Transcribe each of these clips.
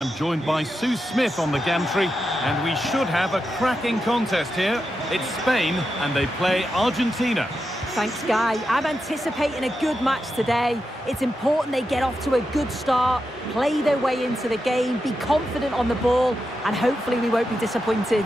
I'm joined by Sue Smith on the gantry, and we should have a cracking contest here. It's Spain, and they play Argentina. Thanks, Guy. I'm anticipating a good match today. It's important they get off to a good start, play their way into the game, be confident on the ball, and hopefully we won't be disappointed.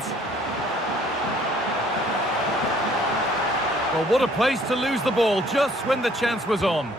Well, what a place to lose the ball just when the chance was on.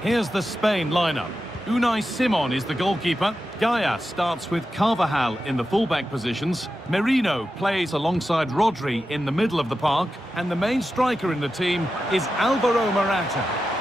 Here's the Spain lineup. Unai Simon is the goalkeeper. Gayà starts with Carvajal in the fullback positions. Merino plays alongside Rodri in the middle of the park. And the main striker in the team is Alvaro Morata.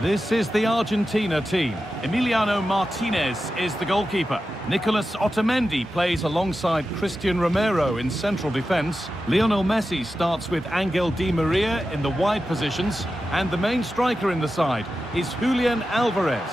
This is the Argentina team. Emiliano Martinez is the goalkeeper. Nicolas Otamendi plays alongside Cristian Romero in central defence. Lionel Messi starts with Angel Di Maria in the wide positions. And the main striker in the side is Julian Alvarez.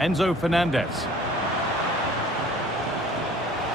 Enzo Fernandez.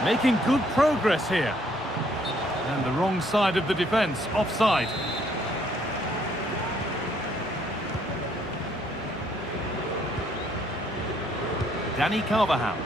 Making good progress here. And the wrong side of the defence, offside. Dani Carvajal.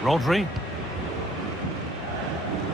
Rodri.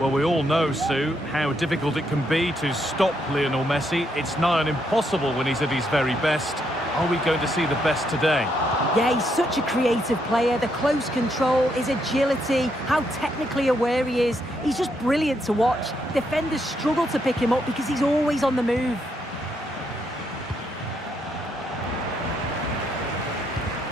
Well, we all know, Sue, how difficult it can be to stop Lionel Messi. It's nigh on impossible when he's at his very best. Are we going to see the best today? Yeah, he's such a creative player. The close control, his agility, how technically aware he is. He's just brilliant to watch. Defenders struggle to pick him up because he's always on the move.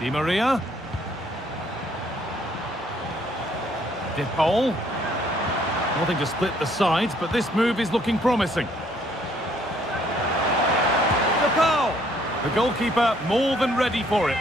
Di Maria. De Paul. Nothing to split the sides, but this move is looking promising. Goalkeeper more than ready for it.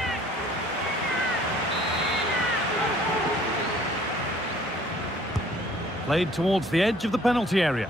Played towards the edge of the penalty area.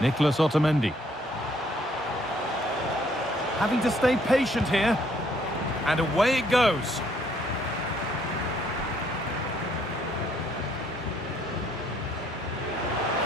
Nicolas Otamendi. Having to stay patient here. And away it goes.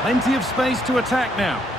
Plenty of space to attack now.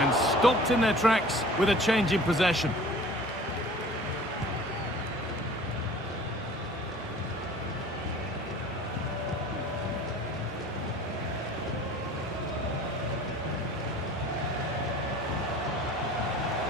And stopped in their tracks with a change in possession.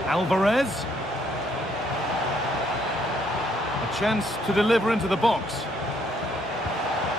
Alvarez. A chance to deliver into the box.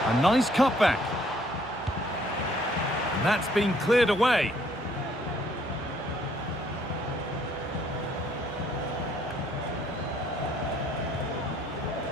A nice cutback. And that's been cleared away.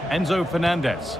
Enzo Fernandez.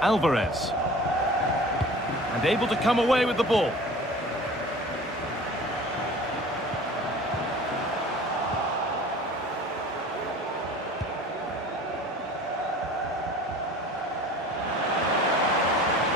Alvarez. And able to come away with the ball.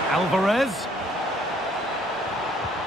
Alvarez.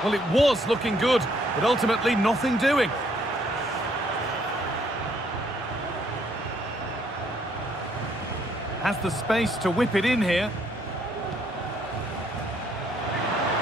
Well, it was looking good, but ultimately nothing doing. Has the space to whip it in here.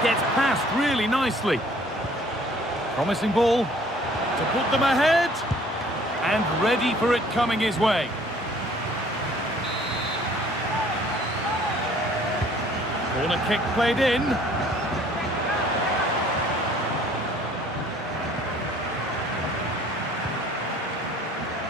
Gets past really nicely. Promising ball to put them ahead. And ready for it coming his way. Corner kick played in.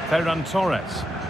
Ferran Torres.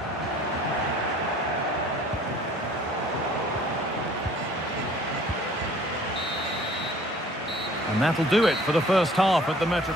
And that'll do it for the first half at the Metro...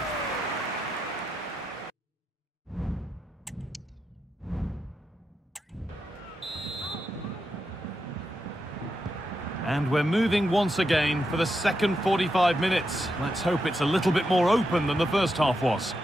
And we're moving once again for the second 45 minutes. Let's hope it's a little bit more open than the first half was.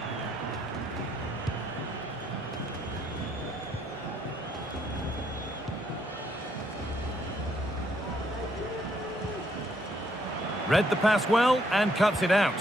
Read the pass well and cuts it out.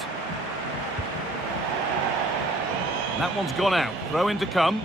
That one's gone out. Throw in to come.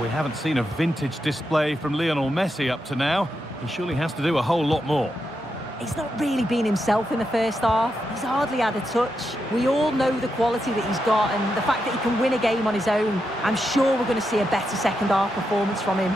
We haven't seen a vintage display from Lionel Messi up to now. He surely has to do a whole lot more. He's not really been himself in the first half. He's hardly had a touch. We all know the quality that he's got and the fact that he can win a game on his own. I'm sure we're going to see a better second half performance from him.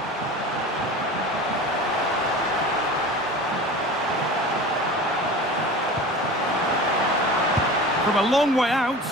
From a long way out.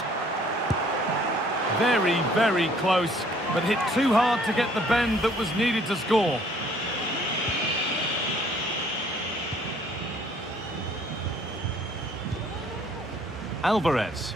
Very, very close but hit too hard to get the bend that was needed to score. Alvarez.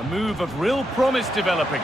A move of real promise developing.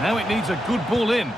Now it needs a good ball in.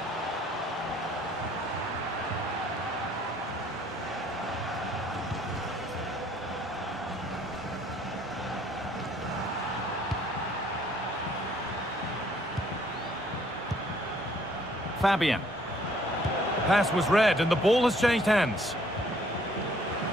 Fabian. The pass was read and the ball has changed hands.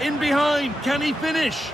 In behind, can he finish?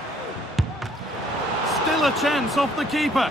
Still a chance off the keeper.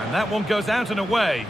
And that one goes out and away.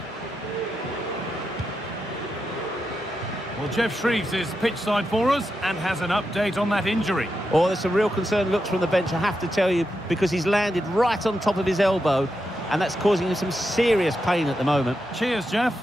Well, Jeff Shreeves is pitch side for us and has an update on that injury. Oh, there's a real concern looks from the bench, I have to tell you, because he's landed right on top of his elbow, and that's causing him some serious pain at the moment. Cheers, Jeff.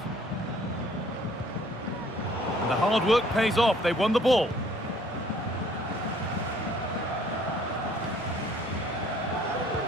And the hard work pays off. They won the ball.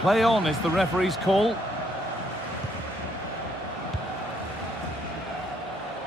Play on is the referee's call.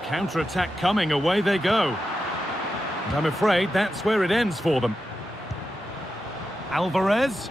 Counter-attack coming, away they go. And I'm afraid that's where it ends for them. Alvarez.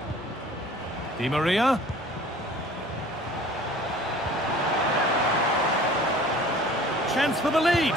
Di Maria. Chance for the lead.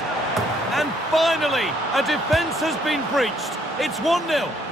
And finally, a defence has been breached. It's 1-0.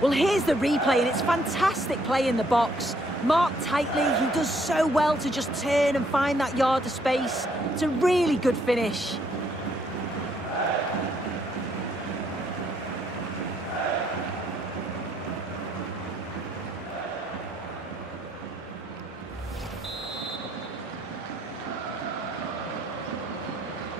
Well, here's the replay, and it's fantastic play in the box. Marked tightly, he does so well to just turn and find that yard of space. It's a really good finish.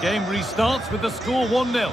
Game restarts with the score 1-0.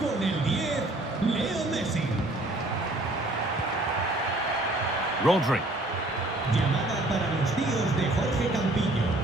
Con el 10, Leo Messi. Rodri.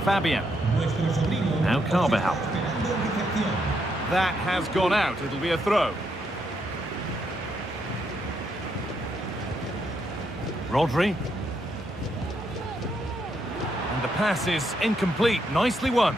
Fabian. Now Carvajal. That has gone out. It'll be a throw. Rodri. And the pass is incomplete. Nicely won.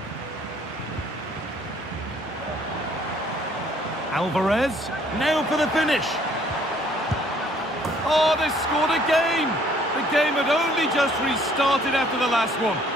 Alvarez. Now for the finish. Oh, they scored again. The game had only just restarted after the last one.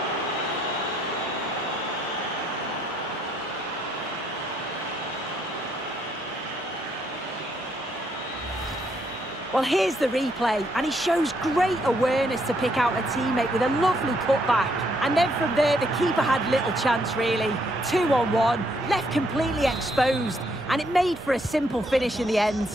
Well, here's the replay, and he shows great awareness to pick out a teammate with a lovely cutback. And then from there, the keeper had little chance, really. Two on one, left completely exposed, and it made for a simple finish in the end.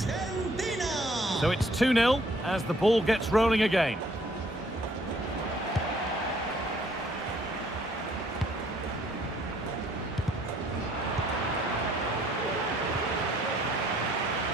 So it's 2-0 as the ball gets rolling again.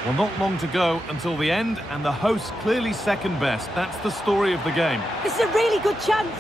Well, not long to go until the end, and the hosts clearly second best. That's the story of the game. This is a really good chance.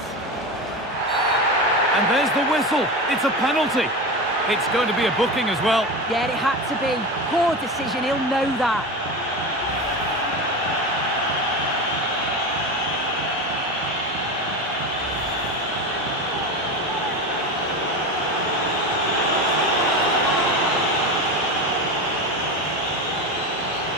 And there's the whistle. It's a penalty. It's going to be a booking as well. Yeah, it had to be. Poor decision, he'll know that.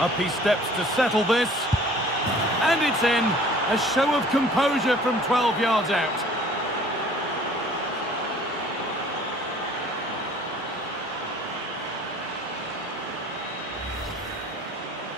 Up he steps to settle this. And it's in. A show of composure from 12 yards out.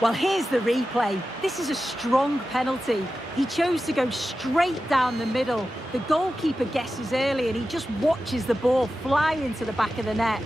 Well, here's the replay. This is a strong penalty. He chose to go straight down the middle. The goalkeeper guesses early and he just watches the ball fly into the back of the net.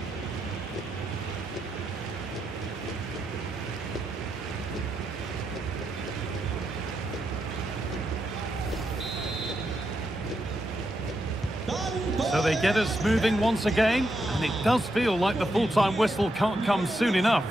They get us moving once again, and it does feel like the full-time whistle can't come soon enough.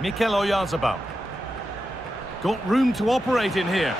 Mikel Oyarzabal. Got room to operate in here.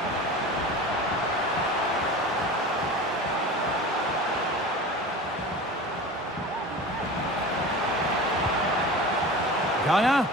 Gayà.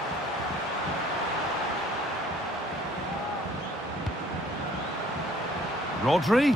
Rodri.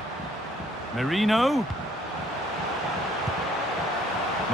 Merino.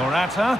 Morata.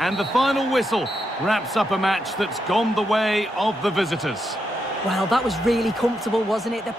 And the final whistle wraps up a match that's gone the way of the visitors. Well, that was really comfortable, wasn't it? The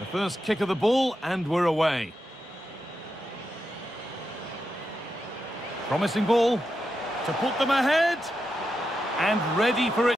The first kick of the ball, and we're away. Promising ball to put them ahead. And ready for it.